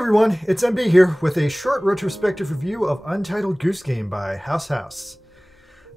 everyone, it's MB here with a short retrospective review of Untitled Goose Game by House House.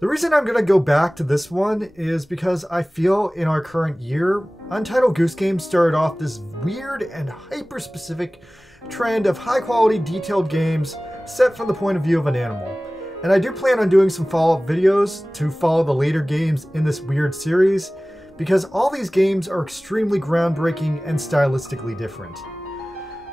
The reason I'm going to go back to this one is because I feel in our current year, Untitled Goose Game started off this weird and hyper-specific trend of high-quality detailed games set from the point of view of an animal. And I do plan on doing some follow-up videos to follow the later games in this weird series, because all these games are extremely groundbreaking and stylistically different.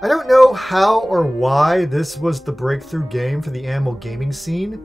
I don't know how or why this was the breakthrough game for the animal gaming scene,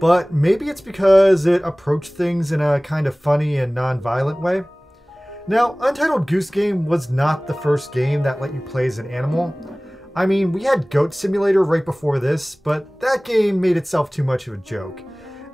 but maybe it's because it approached things in a kind of funny and non-violent way. Now, Untitled Goose Game was not the first game that let you play as an animal. I mean, we had Goat Simulator right before this, but that game made itself too much of a joke.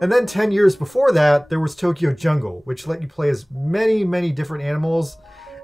And then 10 years before that, there was Tokyo Jungle, which let you play as many, many different animals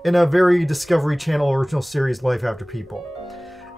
in a very Discovery Channel original series Life After People.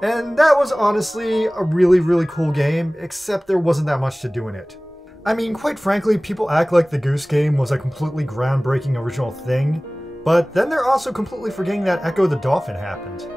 And that was honestly a really, really cool game, except there wasn't that much to do in it. I mean, quite frankly, people act like the Goose game was a completely groundbreaking original thing, but then they're also completely forgetting that Ecco the Dolphin happened.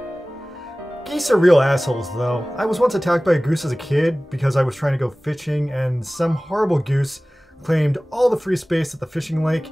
Geese are real assholes, though. I was once attacked by a goose as a kid because I was trying to go fishing, and some horrible goose claimed all the free space at the fishing lake,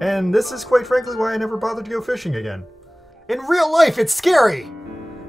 and this is quite frankly why I never bothered to go fishing again. In real life, it's scary!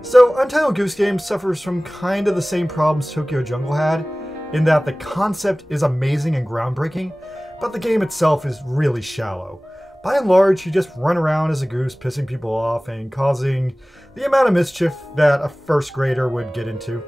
So, Untitled Goose Game suffers from kind of the same problems Tokyo Jungle had, in that the concept is amazing and groundbreaking, but the game itself is really shallow. By and large, you just run around as a goose, pissing people off and causing the amount of mischief that a first grader would get into.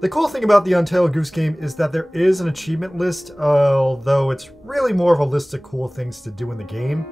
The cool thing about the Untitled Goose Game is that there is an achievement list, although it's really more of a list of cool things to do in the game.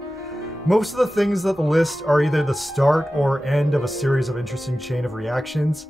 Most of the things that the list are either the start or end of a series of interesting chain of reactions,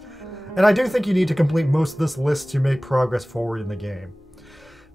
and I do think you need to complete most of this list to make progress forward in the game.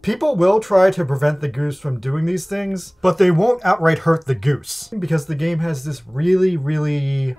People will try to prevent the goose from doing these things, but they won't outright hurt the goose, because the game has this really, really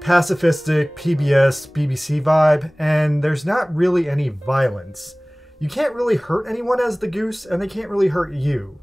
pacifistic PBS BBC vibe, and there's not really any violence. You can't really hurt anyone as the goose, and they can't really hurt you.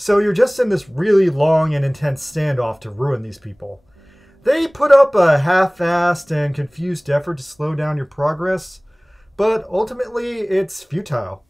So you're just in this really long and intense standoff to ruin these people. They put up a half-assed and confused effort to slow down your progress, but ultimately it's futile.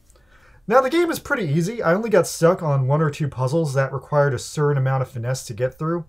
Now the game is pretty easy. I only got stuck on one or two puzzles that required a certain amount of finesse to get through.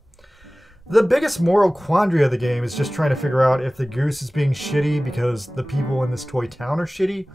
The biggest moral quandary of the game is just trying to figure out if the goose is being shitty because the people in this toy town are shitty,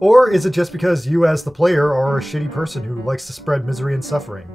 or is it just because you, as the player, are a shitty person who likes to spread misery and suffering?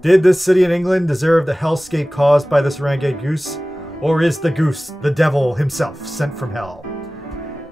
Did this city in England deserve the hellscape caused by this renegade goose? Or is the goose the devil himself, sent from hell?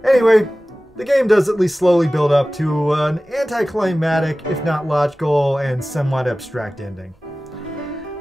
Anyway, the game does at least slowly build up to an anticlimactic, if not logical, and somewhat abstract ending.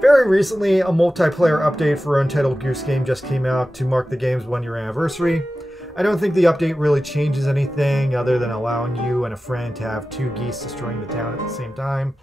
Very recently, a multiplayer update for Untitled Goose Game just came out to mark the game's one year anniversary, I don't think the update really changes anything other than allowing you and a friend to have two geese destroying the town at the same time,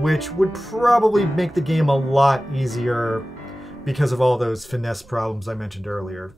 which would probably make the game a lot easier because of all those finesse problems I mentioned earlier.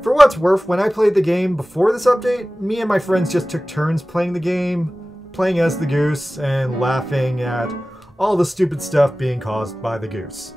For what's worth, when I played the game before this update, me and my friends just took turns playing the game, playing as the goose, and laughing at all the stupid stuff being caused by the goose.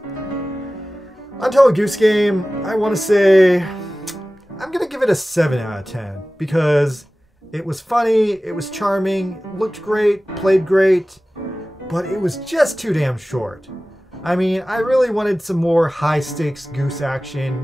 Untitled Goose Game, I want to say give it a 7 out of 10 because it was funny, it was charming, looked great, played great, but it was just too damn short. I mean, I really wanted some more high stakes goose action,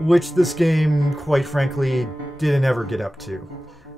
which this game, quite frankly, didn't ever get up to.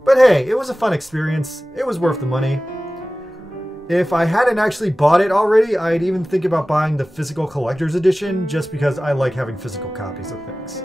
But hey, it was a fun experience, it was worth the money. If I hadn't actually bought it already, I'd even think about buying the physical collector's edition just because I like having physical copies of things.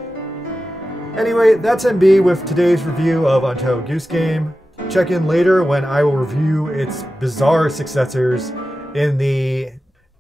Anyway, that's MB with today's review of Untitled Goose Game. Check in later when I will review its bizarre successors in the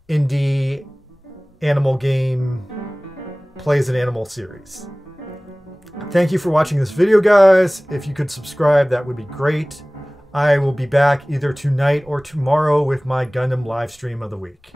indie animal game plays an animal series. Thank you for watching this video, guys. If you could subscribe, that would be great. I will be back either tonight or tomorrow with my Gundam live stream of the week.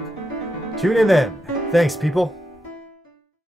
Tune in then. Thanks, people.